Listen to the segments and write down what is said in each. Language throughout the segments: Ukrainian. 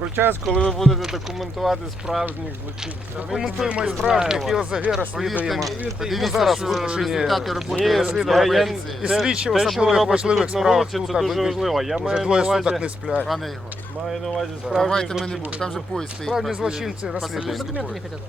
про час, коли ви будете документувати справжніх злочинців. Документуємо і справжніх, і. ОЗГ розслідуємо. Дивіться, зараз що результати роботи розслідування. І слідчі робите важливих справах це дуже важливо. Я Вже маю двоє суток не сплять. Пане Ігор, маю на увазі справжніх давайте ми не будемо. Там же поїзд стоїть. Справжні злочинці по розслідуємо. Не поїзд. хотят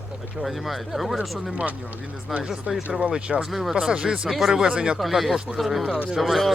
Говорять, що нема в нього, він не знає, Вже що стоїть тут тривалий час. Пасажирське перевезення також.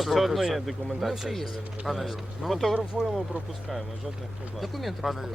все, одно є документація. Ну, ну, Фотографуємо, пропускаємо, жодних проблем. Документы Пане.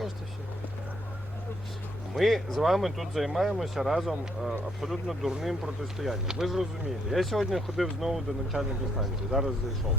Ми з вами тут займаємося разом е, абсолютно дурним протистоянням. Ви зрозумієте. Я сьогодні ходив знову до навчальної станції, зараз зайшов.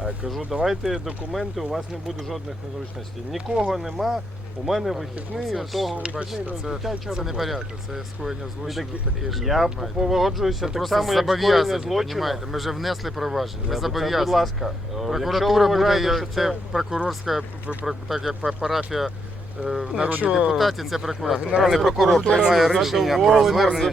Е, Кажу, давайте документи, у вас не буде жодних незручностей. Нікого нема, у мене вихідний, у того вихідний, ну, це, дитяча це не робота. порядок, це скоєння злочину таке ж. Я понімаєте. погоджуюся Ми так просто само, як скоєння зобов'язані, злочину. понімаєте? Ми вже внесли провадження, ми Це, Будь зобов'язані. ласка, е, якщо ви Прокуратура буде, вважаєте, що це прокурорська, пр- пр- так як па- парафія е, народних якщо, депутатів, це прокуратура. Генеральний прокурор приймає рішення про звернення чи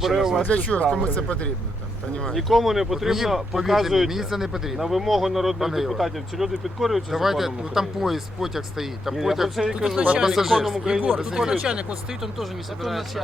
забере не у вас Ну, Для чого? Кому це потрібно? Там. Нікому не От мені, потрібно повірте мені, показують мені це не на потрібно. вимогу народних Пане депутатів. Ці люди підкорюються Давайте, законом ну там України. поїзд, потяг стоїть, там Ні, я про потяг. це і Тут кажу. их начальник, пассажир. Законом Егор, тут начальник, вот стоит, он тоже не собирается.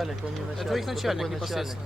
Это их начальник непосредственно.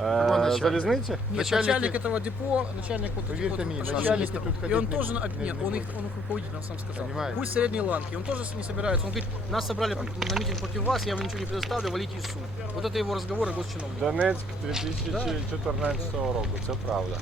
Е, начальник? Залізниці? Нет, Начальники- начальник этого депо, начальник вот этих Поверьте вот мне, машинистов. начальники тут И ходить он не тоже, будут, а, не- нет, не он их, будут. он их руководитель, он сам сказал. Понимаете? Пусть средней ланки, он тоже не собирается. Он говорит, нас собрали на митинг против вас, я вам ничего не предоставлю, валите из суд. Вот это его разговоры госчиновника. Донецьк 2014 року. Це правда.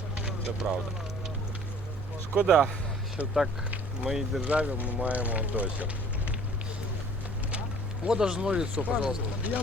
Це правда. Шкода, що так в моїй державі ми маємо досі. Вот должно лицо, пожалуйста. Я,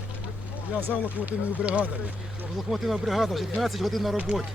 я за локомотивними бригадами. Локомотивна бригада вже 12 годин на роботі.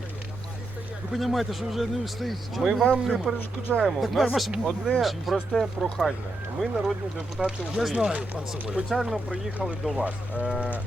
Ви розумієте, що вже не стоїть. Ми вам не тримати? перешкоджаємо. Так У нас ваш- одне просте прохання. Ми народні депутати Я знаю, пан Соболєв. Спеціально приїхали до вас. Е,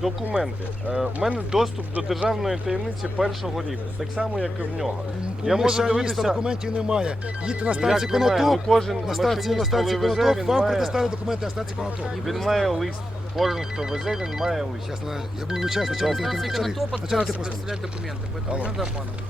документи. Е, у мене доступ до державної таємниці першого рівня, так само, як і в нього. Я можу дивитися. документів немає. Їдьте на Ну, станцію немає? Конотоп, Ну, кожен на станції, на машиніст, станції коли везе, Конотоп, він вам має- предоставили документи на станції Конотоп. Він має лист. Кожен, хто везе, він має лист. Зараз я буду вичасний начальник Станции начальник- Конотоп начальник отказываются депо. представлять документы, поэтому не надо обманывать.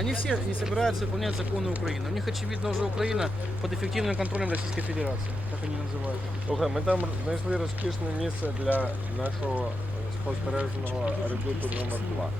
Они все не собираются выполнять законы Украины. У них, очевидно, уже Украина под эффективным контролем Российской Федерации, как они называют. Слухай, ми там знайшли розкішне місце для нашого е, спостережного редуту номер 2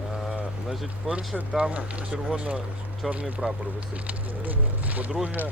Е, значить, перше, там червоно-чорний прапор висить. Е, По-друге,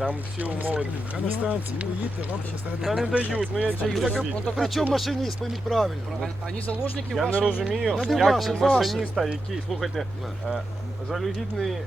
там всі умови. А на станції поїдьте, вам предоставлять Та не дають, ну я тільки Причому машиніст, пойміть правильно. А- Они заложники Я не ваши- розумію, Та не як машиніста, який, слухайте, е, жалюгідний е,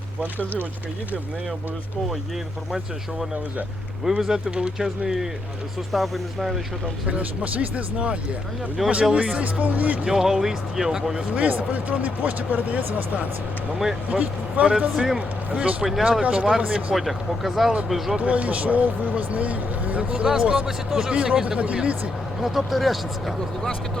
вантажівочка їде, в неї обов'язково є інформація, що вона везе. Ви везете величезний состав і не знаєте, що там всередині. Машиніст не знає. У нього є Машиніст лист. це В ісполнитель. нього лист є Лист обов'язково. по електронній пошті передається на станцію. Ну ми Ідіть, вам перед дадуть. цим Ви ж- зупиняли ви ж кажете, товарний у вас- потяг, показали без жодних Той проблем. йшов вивозний е, в Луганській привоз, області теж який всякі робить на документи. дільниці, вона тобто Решинська. В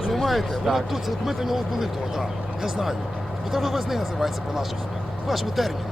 Понимаєте? Вона Так. тут, ці документи в нього були того, так. Я знаю. Ну то вивозний називається по нашому, по нашому терміну.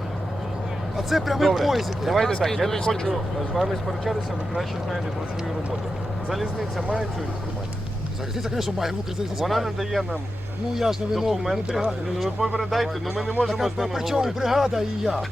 А це прямий Добре, поїзд іде. давайте так. Я не хочу з вами сперечатися, ви краще знаєте про свою роботу. Залізниця має цю інформацію. Залізниця, звісно, має, в Вона має. не дає нам Ну я ж не виновний, ну документи. бригада. Ну ви передайте, ну ми не можемо Так, з а ними при чому говорити. бригада і я?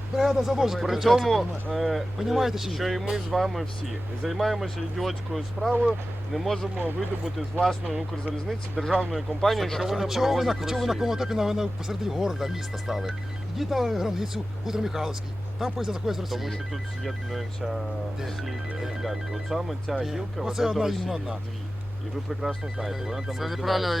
Бригада заложить. При тому, е, Понімаєте чи ні? що і ми з вами всі займаємося ідіотською справою, не можемо видобути з власної Укрзалізниці державної компанії, що вона А чого ви на перевозить в чого ви на. Конотопі на, на посередині города, міста стали? Йдіть на границю, Хутор Михайловський. Там поїзд заходить з Тому Росії. що тут з'єднуються Де? всі ділянки. От саме ця Ні. гілка, Оце одна до і Росії, одна. дві. І ви прекрасно знаєте, вона там Це розділяється. неправильна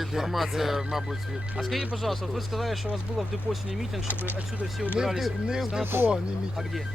інформація, мабуть, від... А скажите, пожалуйста, вот вы сказали, что у вас было в депо сегодня митинг, чтобы отсюда все Не в, убирались. де- не в с Конотопа. депо, не А мітинг. где?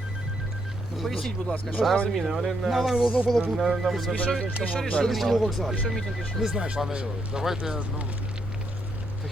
Ну, поясніть, будь ласка, що На це за ні, мітинг? вони на, На Лавовому було б- на, на, на, І що, і що залізничному рішили на вокзалі. вокзалі. І що мітинг рішив? Не знаю, що Пане це. Ігор, давайте, ну,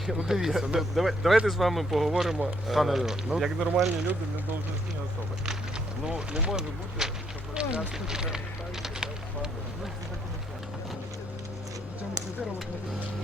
ну дивіться, ну, Давай- Давайте з вами поговоримо е, Пане Ігор, ну- як нормальні люди, не должностні особи. Ну не може бути, щоб почати таке питання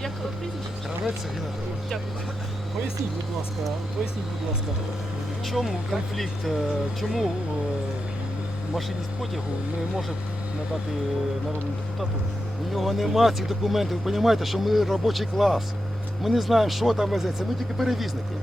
Як прізвище? Кравець Сергій Анатолійович. Дякую. Поясніть, будь ласка, поясніть, будь ласка, в чому конфлікт, е, чому е, машиніст потягу не може надати народному депутату? У нього нема цих документів. Ви розумієте, що ми робочий клас. Ми не знаємо, що там везеться. Ми тільки перевізники.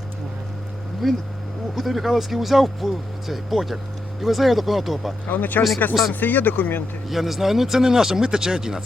Він у Хутор Михайловський взяв цей потяг, і везе його до конотопа. А у начальника Ус- ус- станції є документи? Я не знаю, ну це не наша, ми ТЧ-11.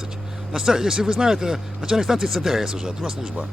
На це, Якщо ви знаєте, начальник станції це ДС вже, друга служба.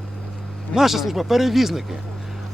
Наша служба перевізники.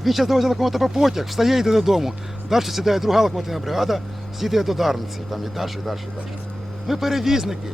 Він зараз довезе до конотопа потяг, встає, йде додому. Далі сідає друга локомотивна бригада, з'їде до Дарниці, там і далі, і далі, і далі. Ми перевізники.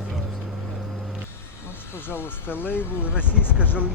Ось, пожалуйста, лейбл Російська жел-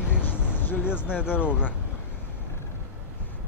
железна дорога.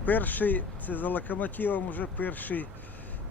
Перший, це за локомотивом вже перший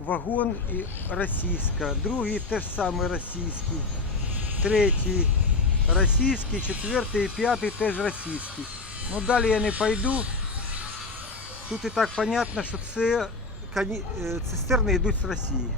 вагон і російська. Другий теж саме російський. Третій російський, четвертий і п'ятий теж російський. Ну далі я не пойду. Тут і так понятно, що це е, цистерни йдуть з Росії.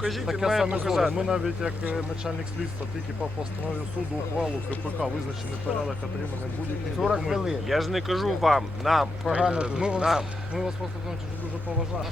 Покажіть, Таке має саме показати. Ми навіть як е, начальник слідства тільки по постанові суду ухвалу КПК визначений порядок отримання будь-яких 40 документів. хвилин. Я ж не кажу вам, нам. Погано дуже. Ми вас, нам. ми вас просто значить, дуже поважаємо.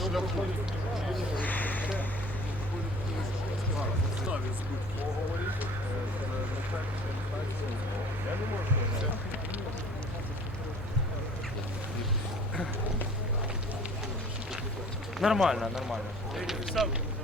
Нормально, нормально.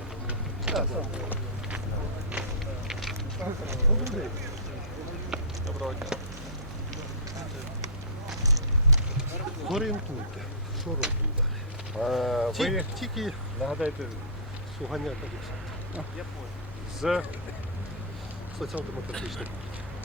Орієнтуйте, що робити. Е, Ви Тільки нагадайте суганя з соціал-демократичних.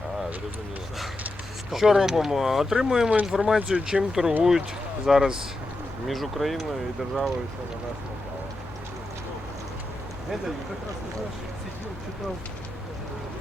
А, зрозуміло. Що робимо? Отримуємо інформацію, чим торгують зараз між Україною і державою, що на нас напало.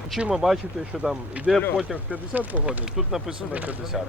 Чим бачите, що там йде потяг 50 вагонів, тут написано 50. Е,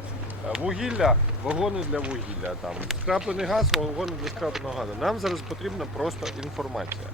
Вугілля, вагони для вугілля, там скраплений газ, вагони для скрапленого газу. Нам зараз потрібна просто інформація.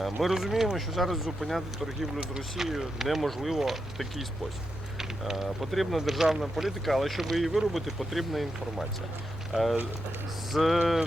Е, Ми розуміємо, що зараз зупиняти торгівлю з Росією неможливо в такий спосіб. Е, Потрібна державна політика, але щоб її виробити, потрібна інформація. Е, З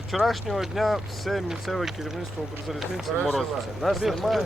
вчорашнього дня все місцеве керівництво Укрзалізниці морозиться. Нас немає.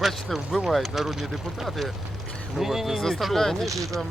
Бачите, вбивають народні депутати. Ну, Ні-ні-ні, заставляють нічого, які там.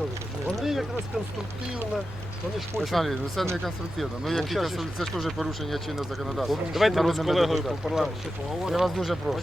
е, Вони якраз конструктивно, вони ж хочуть. Олександр, ну це не конструктивно. Ну які щас конструк- це ж теж порушення чинного законодавства. Давайте ми з колегою по парламенту поговоримо. Я вас дуже прошу.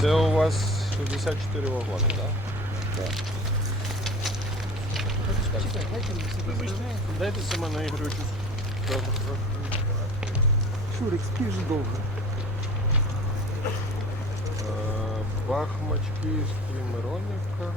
Це у вас 64 вагони, так? Дайте Семену Ігоровичу. Шурик, спиш довго. Е, Бахмачківський, Миронівка.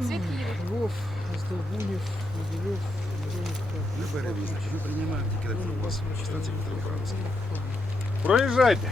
Звідки їдете? Львов, Здолбунів, Могилев, Ми перевізники, ми приймаємо тільки у вас станції Петропавлівській. Проїжджайте.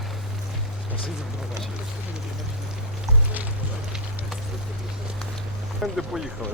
Документи поїхали.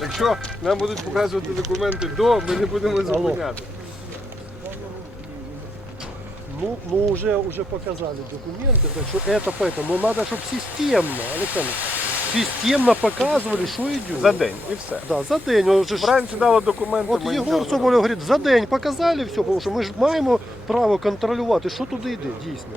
Якщо нам будуть показувати документи до, ми не будемо зупиняти. Ну, ну уже, уже показали документы, так что это поэтому. Но надо, чтобы системно, Александр, системно показували, що йде. За день і все. Да, за день. От же ж- дали документи. От Єгор не Соболєв говорить, за день показали все, тому що ми ж маємо право контролювати, що туди йде, дійсно.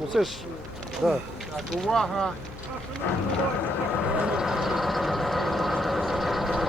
Ну це ж. Да. Увага!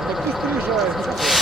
Так ти приїжджаєш.